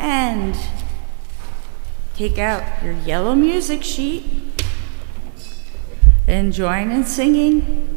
And take out your yellow music sheet and join in singing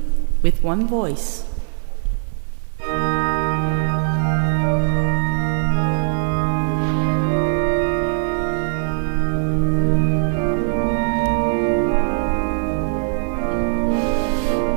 with one voice.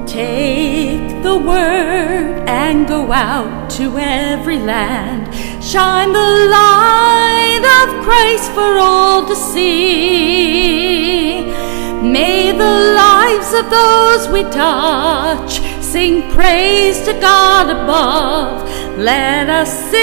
Take the word and go out to every land. Shine the light of Christ for all to see. May the lives of those we touch sing praise to God above. Let us sing,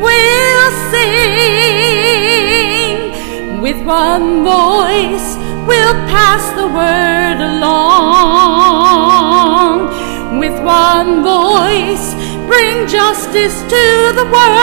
we'll sing with one voice we'll pass the word along. With one voice, bring justice to the world.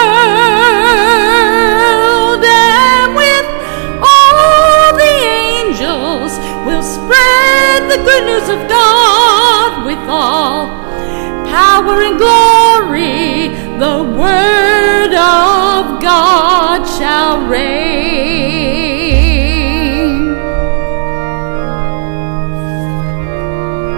And with all the angels, we'll spread the good news of God with all power and glory.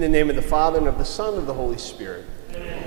In the name of the Father, and of the Son, and of the Holy Spirit. Amen.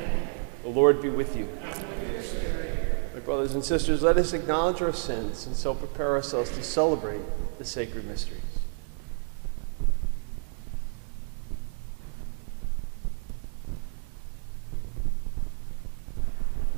The Lord be with you. My brothers and sisters, let us acknowledge our sins and so prepare ourselves to celebrate the sacred mysteries.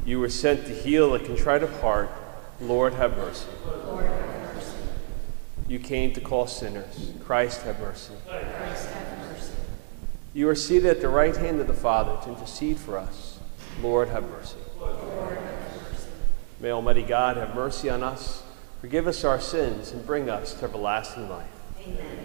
You were sent to heal a contrite of heart. Lord, have mercy. Lord, have mercy. You came to call sinners. Christ, have mercy. Christ, have mercy. You are seated at the right hand of the Father to intercede for us. Lord, have mercy. Lord, have mercy. May Almighty God have mercy on us, forgive us our sins, and bring us to everlasting life. Amen.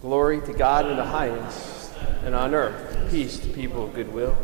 Glory to God in the highest, and on earth, peace to people of good will.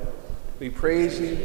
We praise you,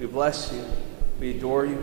we bless you, we adore you,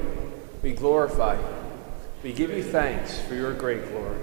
we glorify you. We give you thanks for your great glory.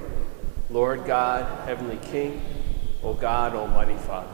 Lord God, Heavenly King, O God, Almighty Father.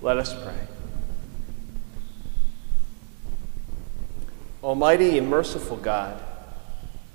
Let us pray. Almighty and merciful God,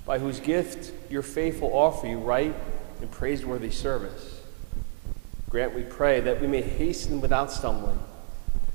by whose gift your faithful offer you right and praiseworthy service, grant, we pray, that we may hasten without stumbling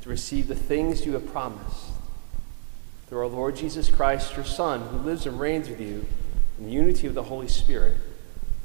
to receive the things you have promised. Through our Lord Jesus Christ, your Son, who lives and reigns with you in the unity of the Holy Spirit,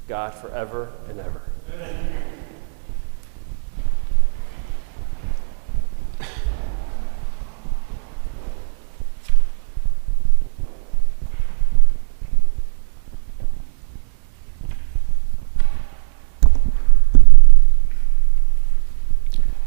God forever and ever. Amen.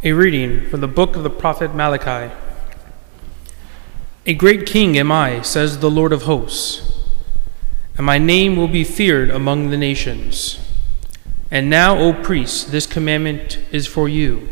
A reading from the book of the prophet Malachi. A great king am I, says the Lord of hosts, and my name will be feared among the nations. And now, O priests, this commandment is for you.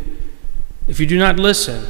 If you do not listen,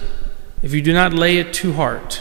if you do not lay it to heart,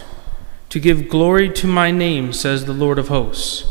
to give glory to my name, says the Lord of hosts,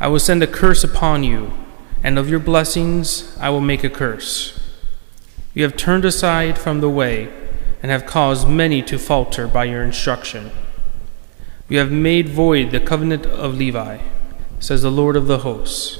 I will send a curse upon you, and of your blessings I will make a curse. You have turned aside from the way and have caused many to falter by your instruction. You have made void the covenant of Levi, says the Lord of the hosts.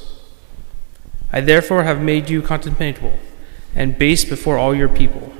I therefore have made you contemptible and base before all your people.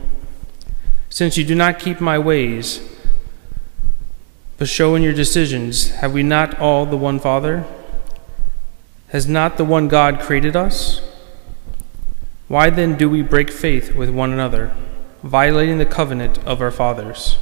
Since you do not keep my ways, but show in your decisions, have we not all the one Father? Has not the one God created us? Why then do we break faith with one another, violating the covenant of our fathers?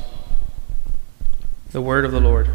The word of the Lord.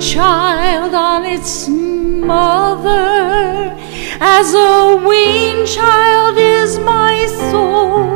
Child on its mother, as a weaned child is my soul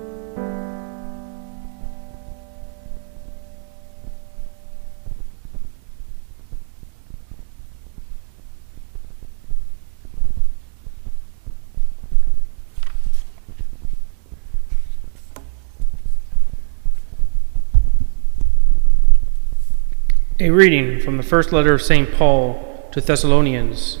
A reading from the first letter of St. Paul to Thessalonians.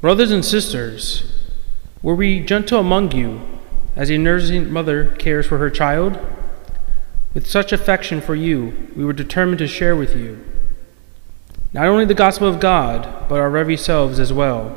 Brothers and sisters, were we gentle among you as a nursing mother cares for her child? With such affection for you, we were determined to share with you not only the gospel of God, but our very selves as well.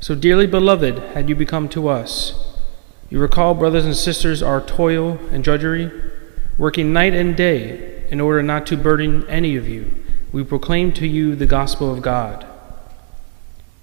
So dearly beloved had you become to us. You recall, brothers and sisters, our toil and drudgery, working night and day in order not to burden any of you. We proclaim to you the gospel of God.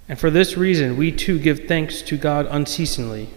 And for this reason, we too give thanks to God unceasingly,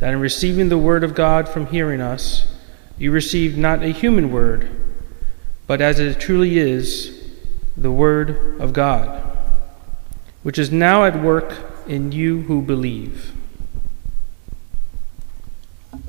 that in receiving the word of God from hearing us, you received not a human word, but as it truly is, the word of God, which is now at work in you who believe.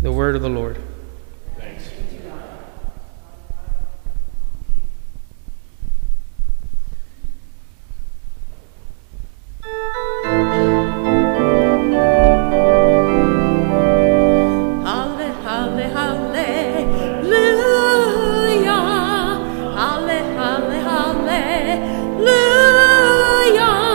The word of the Lord.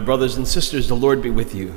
Brothers and sisters, the Lord be with you.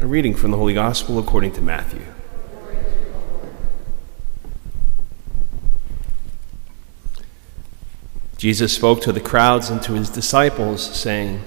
A reading from the Holy Gospel according to Matthew. Jesus spoke to the crowds and to his disciples, saying,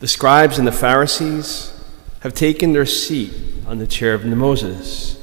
The scribes and the Pharisees have taken their seat on the chair of Moses.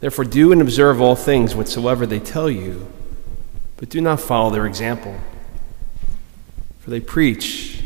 Therefore, do and observe all things whatsoever they tell you, but do not follow their example. For they preach,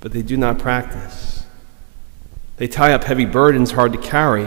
but they do not practice. They tie up heavy burdens hard to carry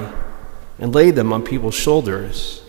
and lay them on people's shoulders,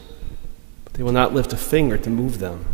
but they will not lift a finger to move them.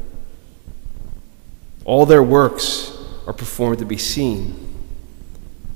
All their works are performed to be seen.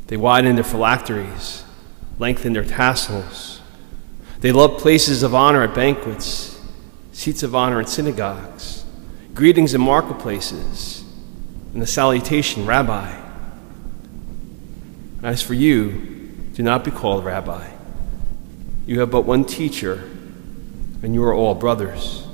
They widen their phylacteries, lengthen their tassels. They love places of honor at banquets, seats of honor in synagogues, greetings in marketplaces, and the salutation, Rabbi. As for you, do not be called Rabbi. You have but one teacher, and you are all brothers.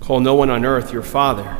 Call no one on earth your father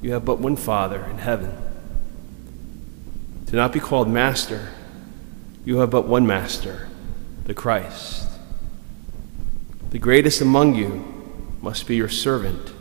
you have but one Father in heaven. Do not be called Master. You have but one Master, the Christ. The greatest among you must be your servant.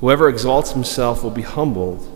Whoever exalts himself will be humbled,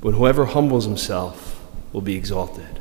but whoever humbles himself will be exalted.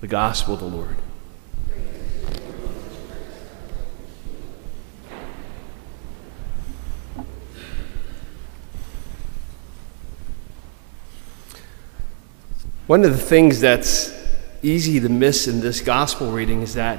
The Gospel of the Lord. One of the things that's easy to miss in this gospel reading is that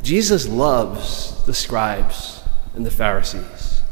Jesus loves the scribes and the Pharisees.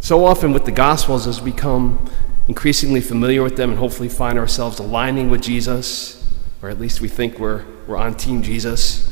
So often with the Gospels, as we become increasingly familiar with them and hopefully find ourselves aligning with Jesus, or at least we think we're, we're on Team Jesus,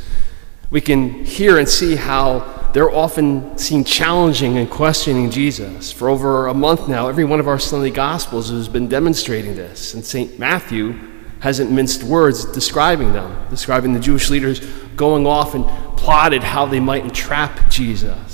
we can hear and see how they're often seen challenging and questioning Jesus. For over a month now, every one of our Sunday Gospels has been demonstrating this. And St. Matthew hasn't minced words describing them, describing the Jewish leaders going off and plotted how they might entrap Jesus.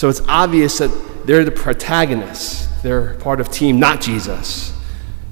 So it's obvious that they're the protagonists, they're part of team, not Jesus,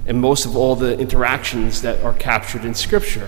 and most of all the interactions that are captured in Scripture.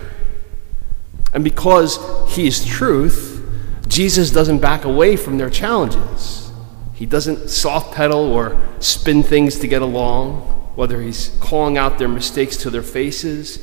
And because He is truth, Jesus doesn't back away from their challenges. He doesn't soft pedal or spin things to get along, whether he's calling out their mistakes to their faces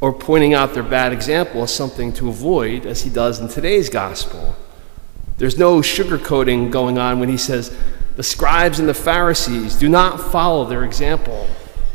or pointing out their bad example as something to avoid, as he does in today's gospel. There's no sugarcoating going on when he says, The scribes and the Pharisees do not follow their example,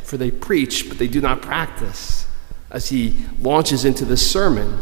for they preach, but they do not practice, as he launches into this sermon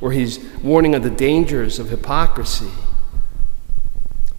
where he's warning of the dangers of hypocrisy.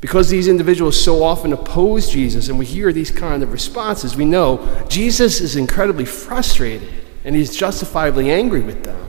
Because these individuals so often oppose Jesus and we hear these kind of responses, we know Jesus is incredibly frustrated and he's justifiably angry with them.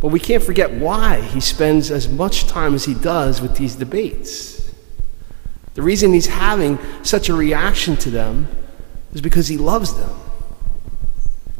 But we can't forget why he spends as much time as he does with these debates. The reason he's having such a reaction to them is because he loves them.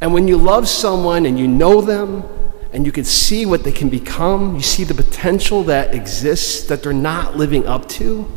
And when you love someone and you know them and you can see what they can become. You see the potential that exists that they're not living up to.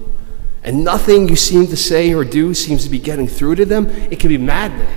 And nothing you seem to say or do seems to be getting through to them. It can be maddening.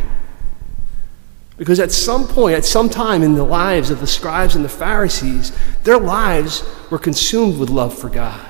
Because at some point, at some time in the lives of the scribes and the Pharisees, their lives were consumed with love for God.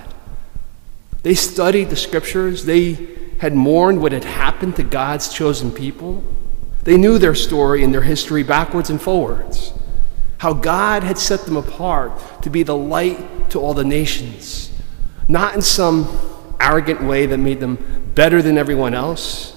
They studied the scriptures, they had mourned what had happened to God's chosen people. They knew their story and their history backwards and forwards how God had set them apart to be the light to all the nations, not in some arrogant way that made them better than everyone else,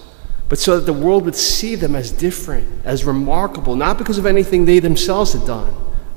but so that the world would see them as different, as remarkable, not because of anything they themselves had done,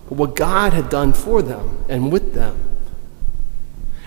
but what God had done for them and with them.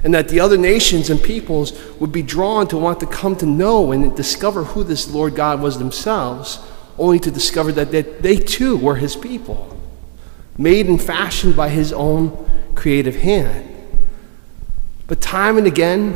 And that the other nations and peoples would be drawn to want to come to know and discover who this Lord God was themselves, only to discover that they, they too were his people made and fashioned by his own creative hand. But time and again,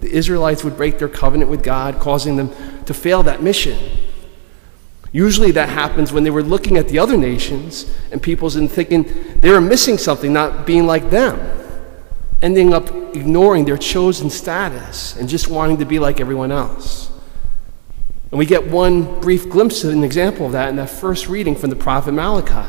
the Israelites would break their covenant with God, causing them to fail that mission. Usually that happens when they were looking at the other nations and peoples and thinking they were missing something, not being like them, ending up ignoring their chosen status and just wanting to be like everyone else. And we get one brief glimpse of an example of that in that first reading from the prophet Malachi,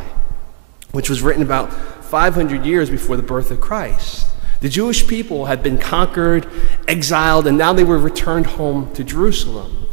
which was written about 500 years before the birth of Christ. The Jewish people had been conquered, exiled, and now they were returned home to Jerusalem.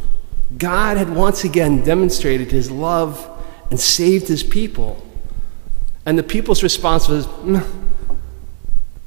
God had once again demonstrated his love and saved his people. And the people's response was "Mm."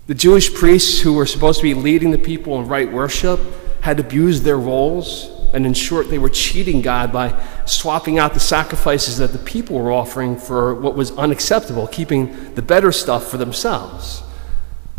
the Jewish priests who were supposed to be leading the people in right worship had abused their roles. And in short, they were cheating God by swapping out the sacrifices that the people were offering for what was unacceptable, keeping the better stuff for themselves.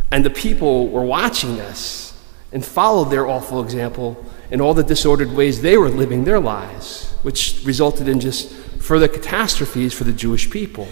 And the people were watching this and followed their awful example in all the disordered ways they were living their lives, which resulted in just further catastrophes for the Jewish people.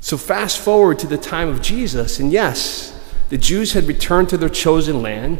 So, fast forward to the time of Jesus, and yes, the Jews had returned to their chosen land,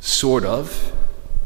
sort of,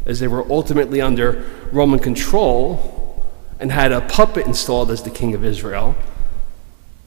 as they were ultimately under Roman control and had a puppet installed as the king of Israel.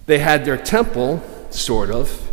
They had their temple, sort of,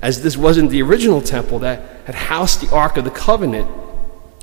as this wasn't the original temple that had housed the Ark of the Covenant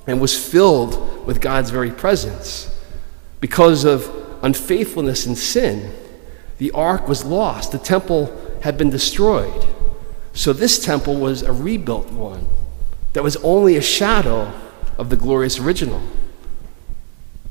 and was filled with God's very presence. Because of unfaithfulness and sin, the ark was lost. The temple had been destroyed. So this temple was a rebuilt one that was only a shadow of the glorious original.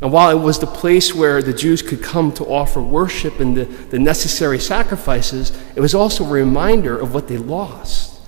And while it was the place where the Jews could come to offer worship and the, the necessary sacrifices, it was also a reminder of what they lost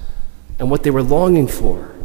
and what they were longing for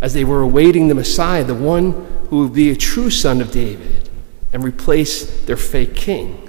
as they were awaiting the Messiah, the one who would be a true son of David and replace their fake king.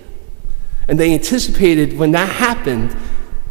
And they anticipated when that happened,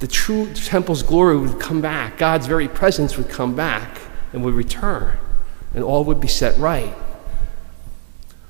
the true temple's glory would come back, God's very presence would come back and would return, and all would be set right.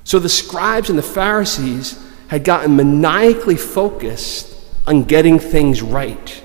So the scribes and the Pharisees had gotten maniacally focused on getting things right.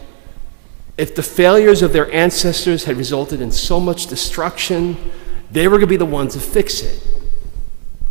If the failures of their ancestors had resulted in so much destruction, they were going to be the ones to fix it,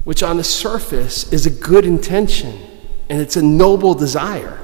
which on the surface is a good intention and it's a noble desire.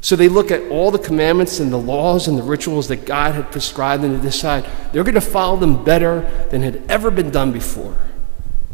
So they look at all the commandments and the laws and the rituals that God had prescribed and they decide they're going to follow them better than had ever been done before.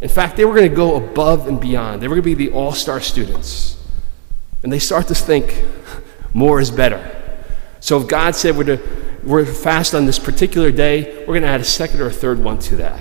In fact, they were going to go above and beyond. They were going to be the all star students. And they start to think more is better. So if God said we're to we're fast on this particular day, we're going to add a second or a third one to that.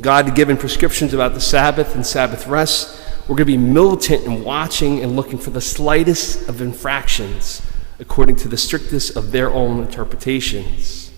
God had given prescriptions about the Sabbath and Sabbath rest. We're going to be militant in watching and looking for the slightest of infractions according to the strictest of their own interpretations.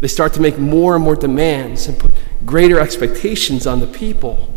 They start to make more and more demands and put greater expectations on the people.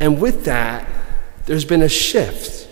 And with that, there's been a shift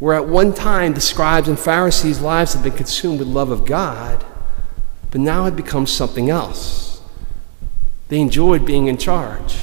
where at one time the scribes and Pharisees' lives had been consumed with love of God, but now had become something else. They enjoyed being in charge.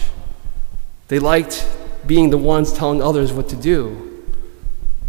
They liked being the ones telling others what to do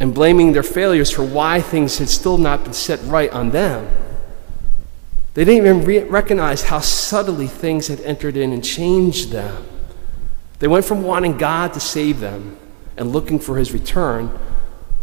and blaming their failures for why things had still not been set right on them. They didn't even re- recognize how subtly things had entered in and changed them. They went from wanting God to save them and looking for his return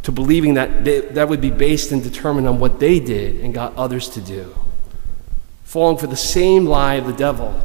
to believing that they, that would be based and determined on what they did and got others to do. Falling for the same lie of the devil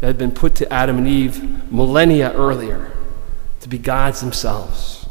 that had been put to Adam and Eve millennia earlier to be gods themselves.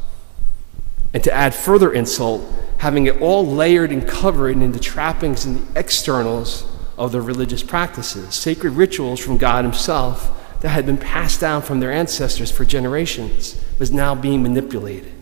And to add further insult, having it all layered and covered in the trappings and the externals of their religious practices, sacred rituals from God Himself that had been passed down from their ancestors for generations, was now being manipulated.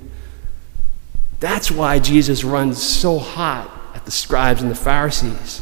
That's why Jesus runs so hot at the scribes and the Pharisees.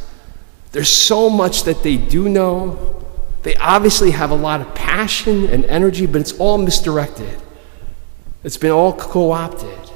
There's so much that they do know. They obviously have a lot of passion and energy, but it's all misdirected. It's been all co opted.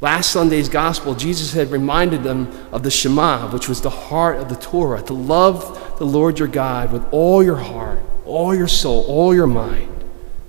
Last Sunday's gospel, Jesus had reminded them of the Shema, which was the heart of the Torah, to love the Lord your God with all your heart, all your soul, all your mind,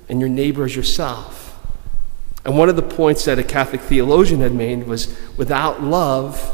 and your neighbor as yourself. And one of the points that a Catholic theologian had made was without love,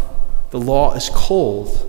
the law is cold.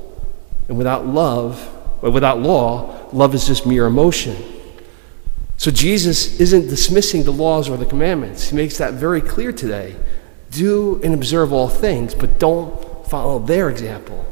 And without love, or without law, love is just mere emotion. So Jesus isn't dismissing the laws or the commandments. He makes that very clear today. Do and observe all things, but don't follow their example.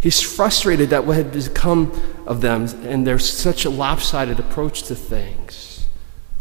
He's frustrated that what had become of them, and there's such a lopsided approach to things,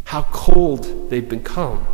how cold they've become.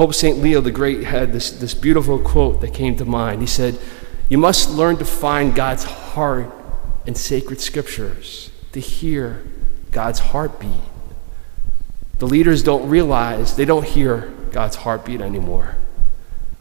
Pope St. Leo the Great had this, this beautiful quote that came to mind. He said, You must learn to find God's heart in sacred scriptures, to hear God's heartbeat. The leaders don't realize, they don't hear God's heartbeat anymore,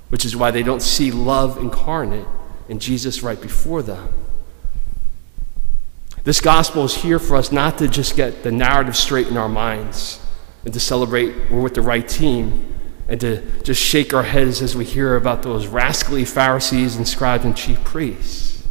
which is why they don't see love incarnate in Jesus right before them. This gospel is here for us not to just get the narrative straight in our minds and to celebrate we're with the right team and to just shake our heads as we hear about those rascally Pharisees and scribes and chief priests.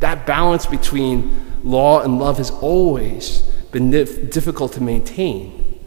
That balance between law and love has always been difficult to maintain.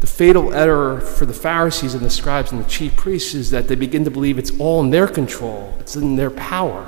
The fatal error for the Pharisees and the scribes and the chief priests is that they begin to believe it's all in their control, it's in their power.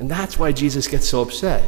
And that's why Jesus gets so upset.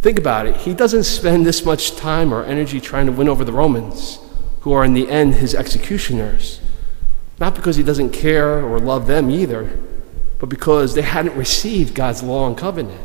Think about it. He doesn't spend this much time or energy trying to win over the Romans, who are in the end his executioners. Not because he doesn't care or love them either, but because they hadn't received God's law and covenant.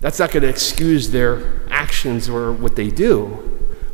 That's not going to excuse their actions or what they do,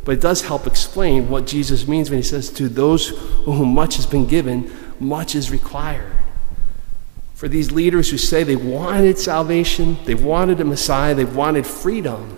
but it does help explain what Jesus means when he says, To those whom much has been given, much is required. For these leaders who say they wanted salvation, they wanted a Messiah, they wanted freedom,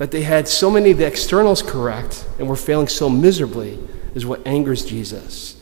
that they had so many of the externals correct and were failing so miserably is what angers Jesus.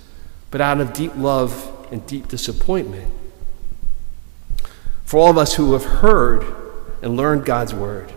But out of deep love and deep disappointment. For all of us who have heard and learned God's word,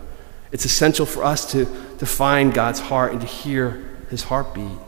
it's essential for us to, to find God's heart and to hear his heartbeat,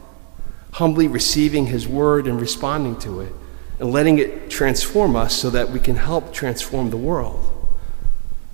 humbly receiving his word and responding to it, and letting it transform us so that we can help transform the world.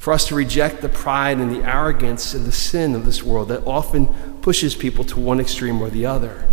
For us to reject the pride and the arrogance and the sin of this world that often pushes people to one extreme or the other.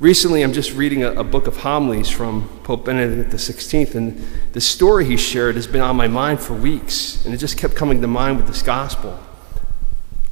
Recently, I'm just reading a, a, book of homilies from Pope Benedict XVI, and the story he shared has been on my mind for weeks, and it just kept coming to mind with this gospel.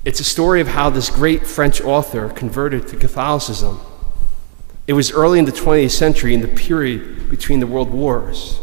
It's a story of how this great French author converted to Catholicism. It was early in the 20th century, in the period between the world wars.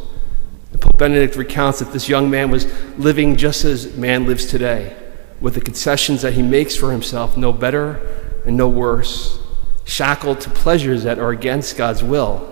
Pope Benedict recounts that this young man was living just as man lives today, with the concessions that he makes for himself no better and no worse shackled to pleasures that are against God's will.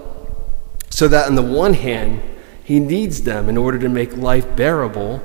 So that on the one hand, he needs them in order to make life bearable,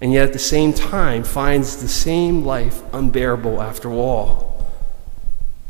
and yet at the same time finds the same life unbearable after all.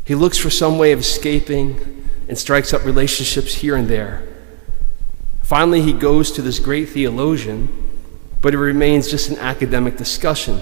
He looks for some way of escaping and strikes up relationships here and there. Finally, he goes to this great theologian, but it remains just an academic discussion,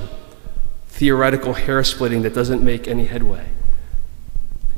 theoretical hair splitting that doesn't make any headway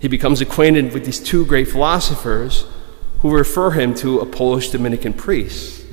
he becomes acquainted with these two great philosophers who refer him to a Polish Dominican priest.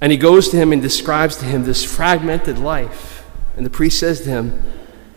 And he goes to him and describes to him this fragmented life. And the priest says to him,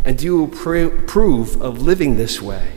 And do you approve of living this way?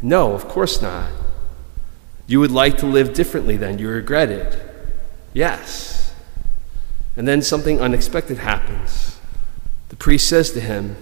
No, of course not. You would like to live differently then. You regret it. Yes. And then something unexpected happens. The priest says to him,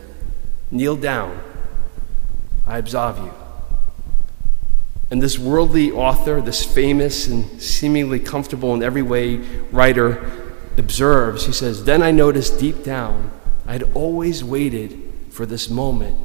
Kneel down. I absolve you. And this worldly author, this famous and seemingly comfortable in every way writer, observes, he says, Then I noticed deep down, I had always waited for this moment,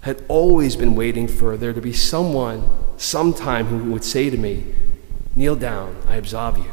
had always been waiting for there to be someone, sometime, who would say to me, Kneel down, I absolve you.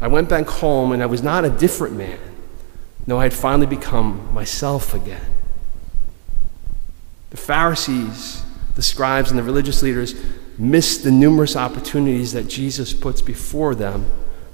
I went back home and I was not a different man. No, I had finally become myself again. The Pharisees, the scribes, and the religious leaders missed the numerous opportunities that Jesus puts before them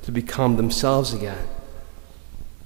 to become themselves again.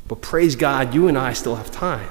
But praise God, you and I still have time.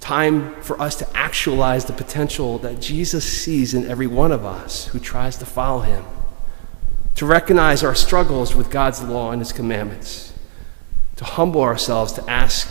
Time for us to actualize the potential that Jesus sees in every one of us who tries to follow him. To recognize our struggles with God's law and his commandments. To humble ourselves to ask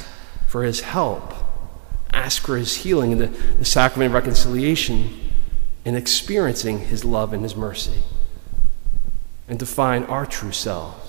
for his help ask for his healing in the, the sacrament of reconciliation and experiencing his love and his mercy, and to find our true selves.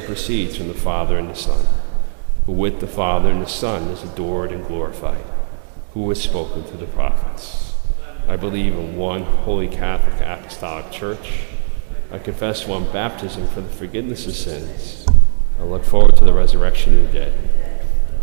who proceeds from the Father and the Son, who with the Father and the Son is adored and glorified, who has spoken to the prophets. I believe in one holy Catholic Apostolic Church. I confess one baptism for the forgiveness of sins. I look forward to the resurrection of the dead,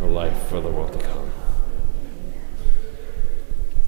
a life for the world to come.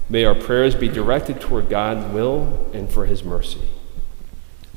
May our prayers be directed toward God's will and for his mercy.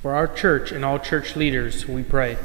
For our church and all church leaders, we pray.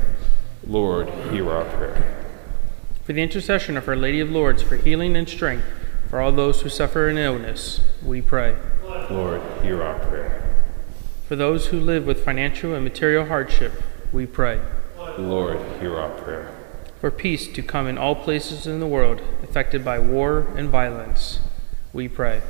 Lord, hear our prayer. For the intercession of Our Lady of Lourdes for healing and strength for all those who suffer in illness, we pray. Lord, hear our prayer. For those who live with financial and material hardship, we pray. Lord, hear our prayer. For peace to come in all places in the world affected by war and violence, we pray.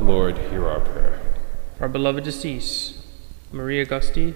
Lord, hear our prayer. For our beloved deceased, Maria Augusti,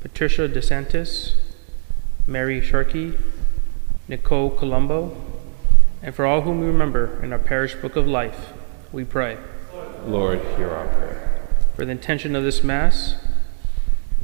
Patricia DeSantis, Mary Sharkey, Nicole Colombo, and for all whom we remember in our parish book of life, we pray. Lord, hear our prayer. For the intention of this Mass,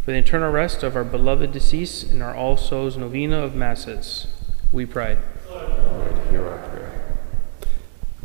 for the eternal rest of our beloved deceased in our All Souls Novena of Masses, we pray. Lord, hear our prayer.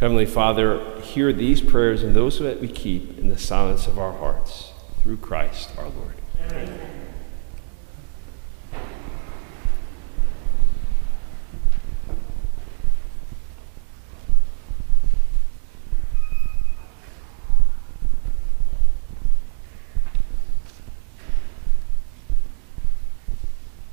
Heavenly Father, hear these prayers and those that we keep in the silence of our hearts through Christ our Lord. Amen.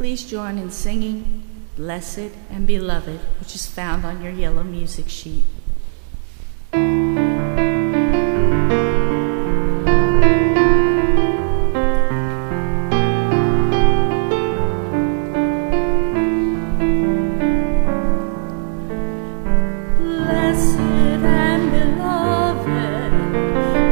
Please join in singing Blessed and Beloved, which is found on your yellow music sheet.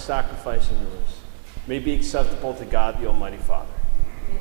Sacrifice and yours may be acceptable to God the Almighty Father.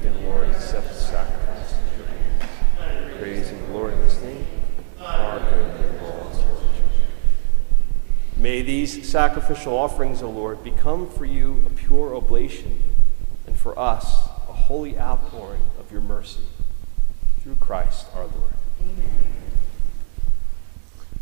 May the Lord accept the sacrifice of your hands. Praise and glory in His name. our good and all May these sacrificial offerings, O Lord, become for you a pure oblation, and for us a holy outpouring of your mercy. Through Christ our Lord. Amen.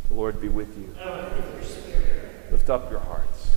The Lord be with you. Lift up your hearts.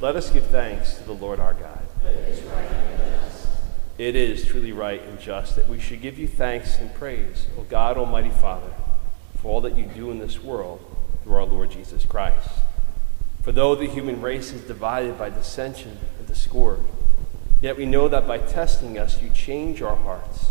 Let us give thanks to the Lord our God. It is truly right and just that we should give you thanks and praise, O God, Almighty Father, for all that you do in this world through our Lord Jesus Christ. For though the human race is divided by dissension and discord, yet we know that by testing us, you change our hearts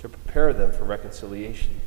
to prepare them for reconciliation.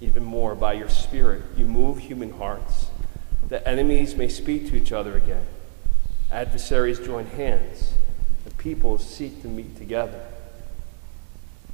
Even more, by your Spirit, you move human hearts that enemies may speak to each other again, adversaries join hands, and peoples seek to meet together.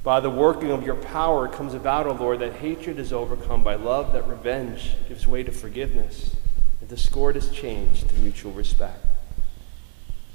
By the working of your power, it comes about, O Lord, that hatred is overcome by love, that revenge gives way to forgiveness, and discord is changed to mutual respect.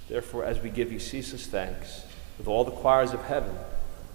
Therefore, as we give you ceaseless thanks with all the choirs of heaven,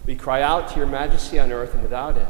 we cry out to your majesty on earth, and without end,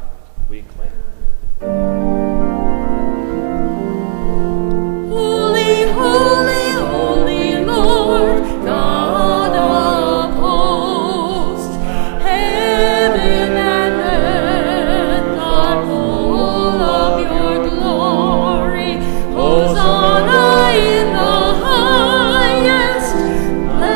we acclaim.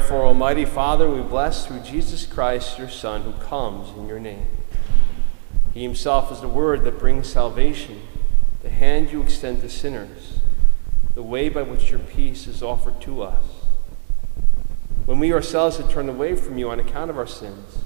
Therefore, Almighty Father, we bless through Jesus Christ, your Son, who comes in your name. He himself is the word that brings salvation, the hand you extend to sinners, the way by which your peace is offered to us. When we ourselves had turned away from you on account of our sins,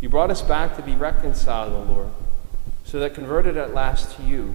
you brought us back to be reconciled, O Lord, so that converted at last to you,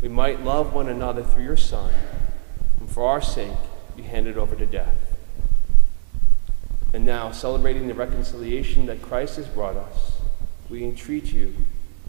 we might love one another through your Son, and for our sake you handed over to death. And now, celebrating the reconciliation that Christ has brought us, we entreat you,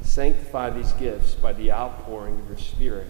sanctify these gifts by the outpouring of your Spirit,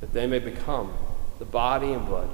that they may become the body and blood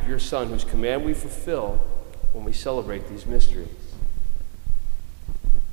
of your Son, whose command we fulfill when we celebrate these mysteries.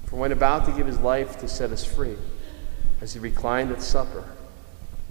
For when about to give his life to set us free, as he reclined at supper,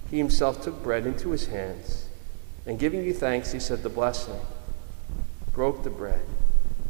he himself took bread into his hands, and giving you thanks, he said the blessing, broke the bread,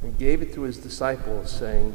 and gave it to his disciples, saying,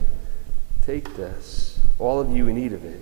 Take this, all of you, and eat of it,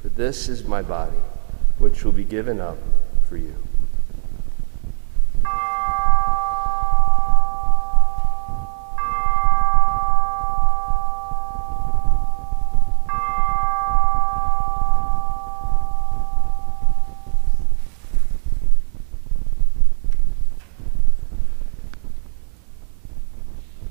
for this is my body, which will be given up for you.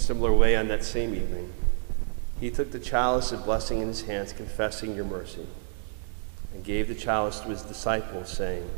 Similar way, on that same evening, he took the chalice of blessing in his hands, confessing your mercy, and gave the chalice to his disciples, saying,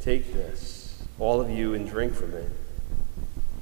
Take this, all of you, and drink from it,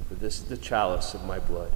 for this is the chalice of my blood,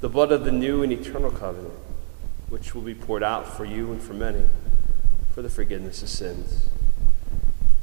the blood of the new and eternal covenant, which will be poured out for you and for many for the forgiveness of sins.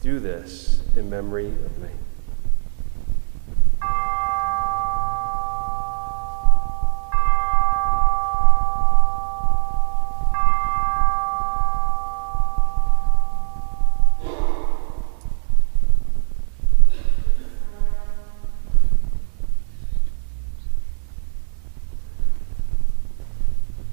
Do this in memory of me.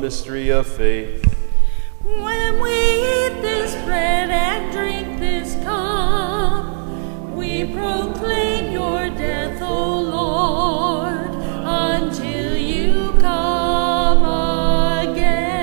Mystery of faith. When we eat this bread and drink this cup, we proclaim your death, O Lord, until you come again.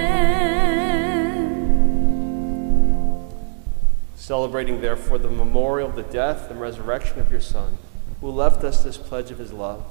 Celebrating, therefore, the memorial of the death and resurrection of your Son, who left us this pledge of his love,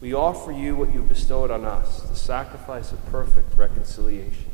we offer you what you bestowed on us, the sacrifice of perfect reconciliation.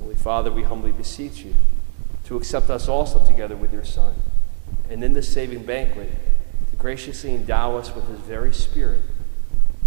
Holy Father, we humbly beseech you to accept us also together with your Son, and in this saving banquet, to graciously endow us with his very Spirit,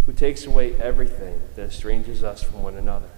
who takes away everything that estranges us from one another.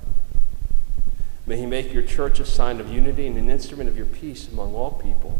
May he make your church a sign of unity and an instrument of your peace among all people.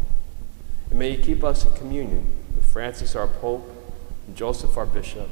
And may he keep us in communion with Francis, our Pope, and Joseph, our Bishop,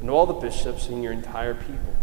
and all the bishops and your entire people.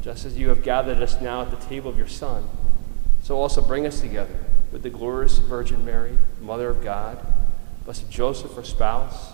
Just as you have gathered us now at the table of your Son, so also bring us together with the glorious Virgin Mary, Mother of God, Blessed Joseph, her spouse,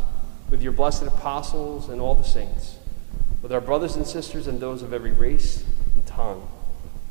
with your blessed apostles and all the saints, with our brothers and sisters and those of every race and tongue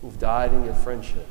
who've died in your friendship.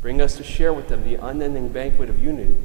Bring us to share with them the unending banquet of unity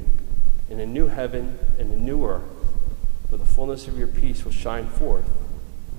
in a new heaven and a new earth, where the fullness of your peace will shine forth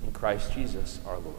in Christ Jesus our Lord.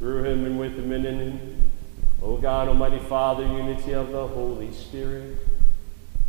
Through him and with him and in him, O God, Almighty Father, unity of the Holy Spirit,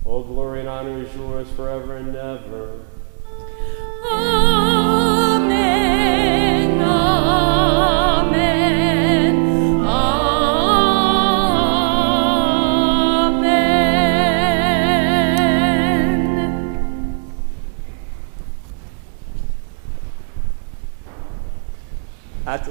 all glory and honor is yours forever and ever. Amen.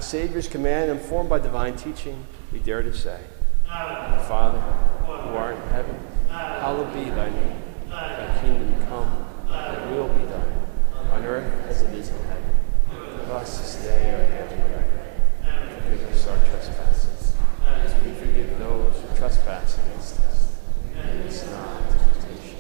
Savior's command, informed by divine teaching, we dare to say, Our Father, who art in heaven, hallowed be thy name. Thy kingdom come, thy will be done, on earth as it is in heaven. Give us this day our daily bread. and Forgive us our trespasses, as we forgive those who trespass against us. And lead not into temptation,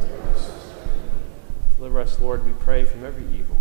deliver us. Deliver us, Lord, we pray, from every evil.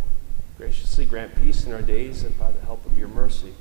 Graciously grant peace in our days that by the help of your mercy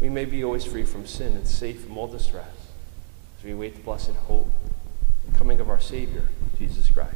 we may be always free from sin and safe from all distress as we await the blessed hope, the coming of our Savior, Jesus Christ.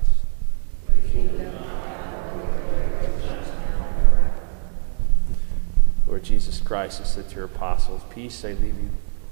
Lord Jesus Christ, you said to your apostles, Peace I leave you,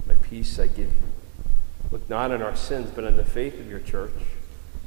my peace I give you. Look not on our sins, but on the faith of your church,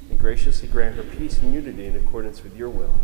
and graciously grant her peace and unity in accordance with your will,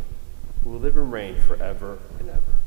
who will live and reign forever and ever.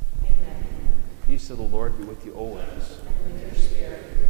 Peace of the Lord be with you always.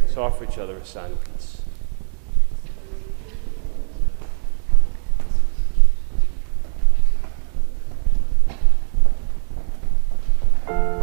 Let's offer each other a sign of peace. Lamb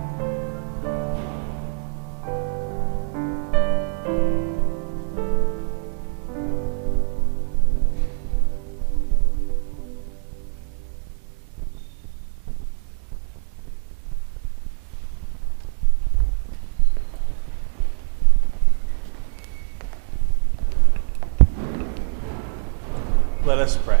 Let us pray.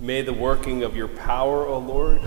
May the working of your power, O Lord,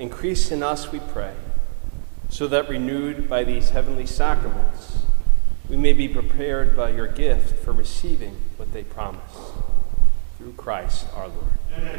increase in us, we pray, so that renewed by these heavenly sacraments, we may be prepared by your gift for receiving what they promise. Through Christ our Lord.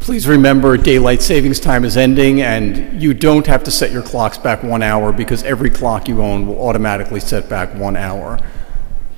Please remember daylight savings time is ending, and you don't have to set your clocks back one hour because every clock you own will automatically set back one hour.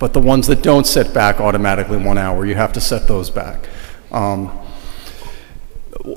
But the ones that don't set back automatically one hour, you have to set those back. Um,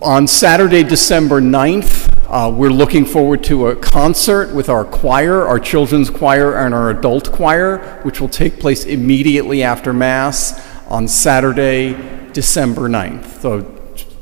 on Saturday, December 9th, uh, we're looking forward to a concert with our choir, our children's choir, and our adult choir, which will take place immediately after Mass on Saturday, December 9th. So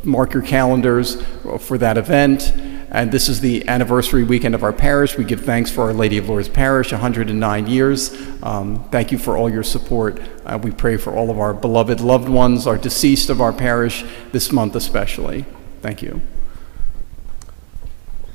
mark your calendars for that event. And this is the anniversary weekend of our parish. We give thanks for Our Lady of Lourdes Parish, 109 years. Um, thank you for all your support. Uh, we pray for all of our beloved loved ones, our deceased of our parish, this month especially. Thank you.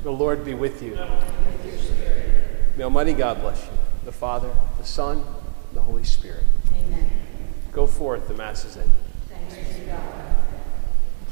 The Lord be with you. May Almighty God bless you, the Father, the Son, and the Holy Spirit. Amen. Go forth, the Mass is ended.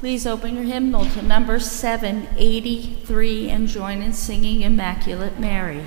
Please open your hymnal to number 783 and join in singing Immaculate Mary.